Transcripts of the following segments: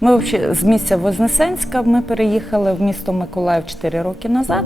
Ми з місця Вознесенська ми переїхали в місто Миколаїв 4 роки назад.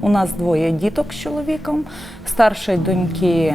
У нас двоє діток з чоловіком. Старшої доньки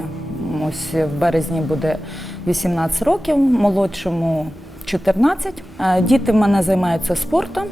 ось в березні буде 18 років, молодшому 14. Е, Діти в мене займаються спортом.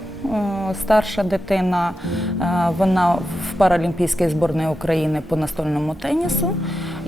Старша дитина е, вона в паралімпійській зборної України по настольному тенісу.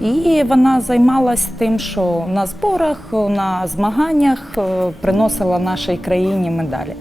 І вона займалась тим, що на зборах, на змаганнях е, приносила нашій країні медалі.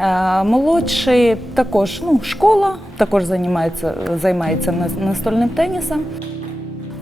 Е, Молодший також ну, школа, також займається, займається настольним тенісом.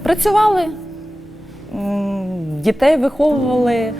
Працювали, дітей виховували.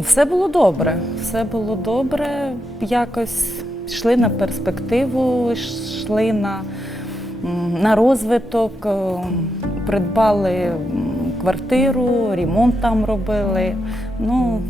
Все було добре, все було добре. Якось йшли на перспективу, йшли на, на розвиток, е, придбали квартиру, ремонт там робили. Ну,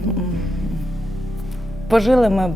пожили ми,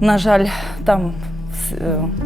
на жаль, там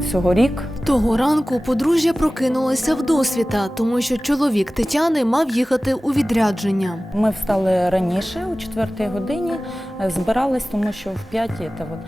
всього рік. Того ранку подружжя прокинулося в досвіта, тому що чоловік Тетяни мав їхати у відрядження. Ми встали раніше, о 4 годині, е, збирались, тому що в 5 та от.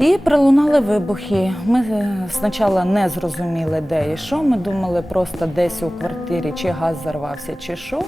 І пролунали вибухи. Ми е, спочатку не зрозуміли, де і що. Ми думали просто десь у квартирі, чи газ зарвався, чи що.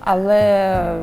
Але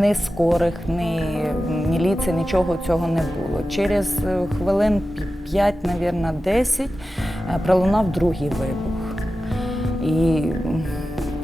ні скорих, ні міліції, нічого цього не було. Через е, хвилин 5, мабуть, 10 е, пролунав другий вибух. І,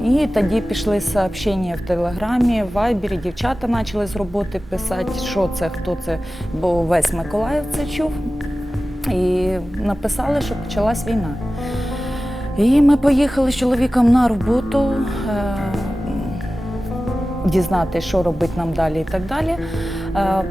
і тоді пішли сообщення в Телеграмі, в Вайбері. Дівчата почали з роботи писати, що це, хто це, бо весь Миколаїв це чув. І написали, що почалась війна. І ми поїхали з чоловіком на роботу. Дізнатися, що робити нам далі і так далі. Е,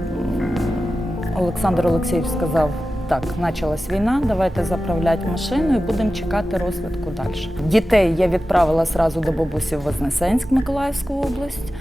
Олександр Олексійович сказав, так, почалась війна, давайте заправляти машину і будемо чекати розвитку далі. Дітей я відправила одразу до бабусі в Вознесенськ, Миколаївську область.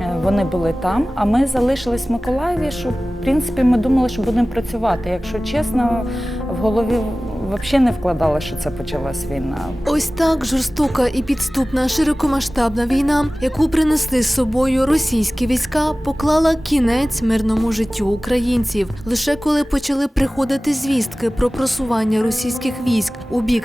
Е, Вони були там, а ми залишились в Миколаєві, що в принципі ми думали, що будемо працювати. Якщо чесно, в голові взагалі не вкладала, що це почалась війна. Ось так жорстока і підступна широкомасштабна війна, яку принесли з собою російські війська, поклала кінець мирному життю українців. Лише коли почали приходити звістки про просування російських військ у бік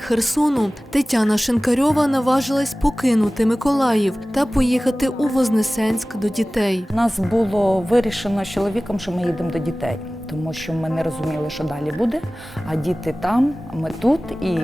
Херсону, Тетяна Шинкарьова наважилась покинути Миколаїв та поїхати у Вознесенськ до дітей. У нас було вирішено з чоловіком, що ми їдемо до дітей, тому що ми не розуміли, що далі буде. А діти там, ми тут. І,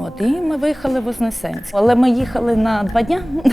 от, і ми виїхали в Вознесенськ. Але ми їхали на два дня.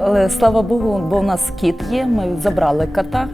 Але слава Богу, бо у нас кіт є, ми забрали кота.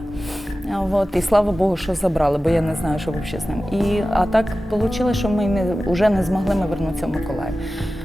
От, і слава Богу, що забрали, бо я не знаю, що взагалі з ним. І, а так вийшло, що ми не, вже не змогли ми вернутися в Миколаїв.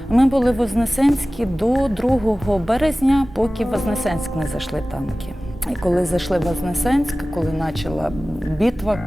Ми були в Вознесенську до 2 березня, поки в Вознесенськ не зайшли танки. І коли зайшли в Вознесенськ, коли почала битва,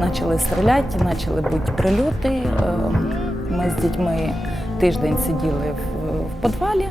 почали стріляти, почали бути прильоти. е, Ми з дітьми тиждень сиділи в, підвалі.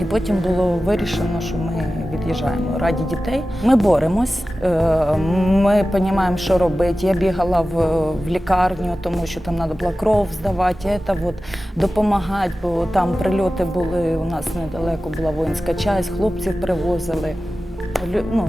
І потім було вирішено, що ми від'їжджаємо раді дітей. Ми боремось, е, ми розуміємо, що робити. Я бігала в, в лікарню, тому що там треба було кров здавати, це от, допомагати, бо там прильоти були. У нас недалеко була воїнська часть, хлопців привозили. Ну,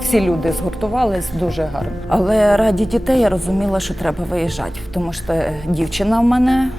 всі люди згуртувались дуже гарно. Але раді дітей я розуміла, що треба виїжджати, тому що дівчина в мене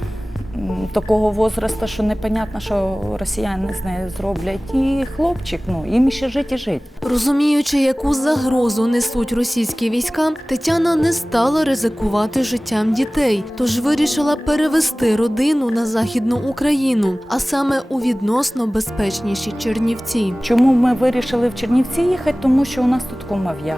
такого возрасту, що непонятно, що росіяни з нею зроблять. І хлопчик, ну їм ще жити і жити. Розуміючи, яку загрозу несуть російські війська, Тетяна не стала ризикувати життям дітей, тож вирішила перевести родину на західну Україну, а саме у відносно безпечніші Чернівці. Чому ми вирішили в Чернівці їхати? Тому що у нас тут кумов'я.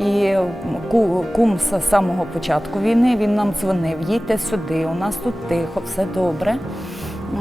І кум з самого початку війни він нам дзвонив, їдьте сюди, у нас тут тихо, все добре.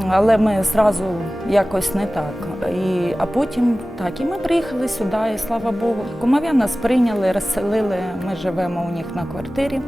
Але ми одразу якось не так. І, а потім так, і ми приїхали сюди, і слава Богу. Кумов'я нас прийняли, розселили, ми живемо у них на квартирі.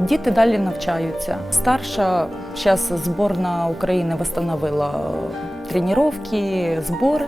Діти далі навчаються. Старша зараз зборна України встановила тренування, збори,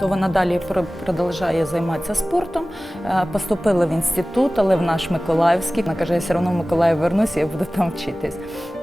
то вона далі пр- продовжує займатися спортом. Е, Поступила в інститут, але в наш Миколаївський. Вона каже, я все одно в Миколаїв вернуся, я буду там вчитись.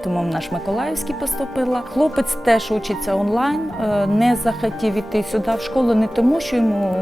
Тому в наш Миколаївський поступила. Хлопець теж учиться онлайн, е, не захотів іти сюди в школу не тому, що йому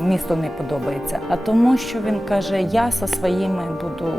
місто не подобається, а тому, що він каже, я зі своїми буду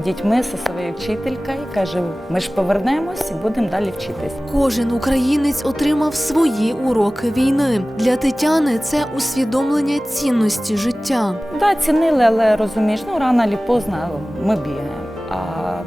дітьми, зі своєю вчителькою. Каже, ми ж повернемось і будемо далі вчитись. Кожен українець отримав свої уроки війни. Для Тетяни це усвідомлення цінності життя. Да, цінили, але розумієш, ну рано чи поздно ми бігаємо. А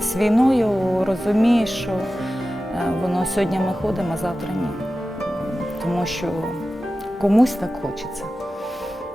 з війною розумієш, що е, воно сьогодні ми ходимо, а завтра ні. Тому що комусь так хочеться.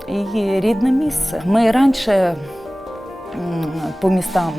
І рідне місце. Ми раніше по містам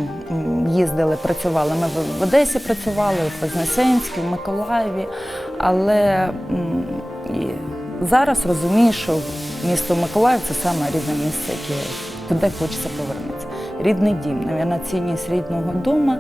їздили, працювали. Ми в- Одесі працювали, в Вознесенську, в Миколаєві. Але зараз розумію, що місто Миколаїв це саме рідне місце, яке туди хочеться повернутися. Рідний дім, навіть цінність рідного дому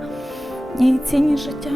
і цінність життя.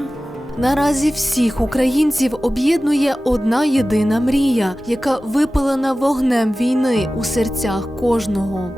Наразі всіх українців об'єднує одна єдина мрія, яка випалена вогнем війни у серцях кожного.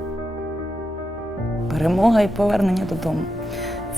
Перемога і повернення додому.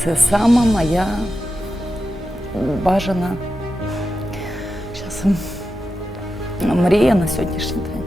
Це сама моя бажана часом мрія на сьогоднішній день.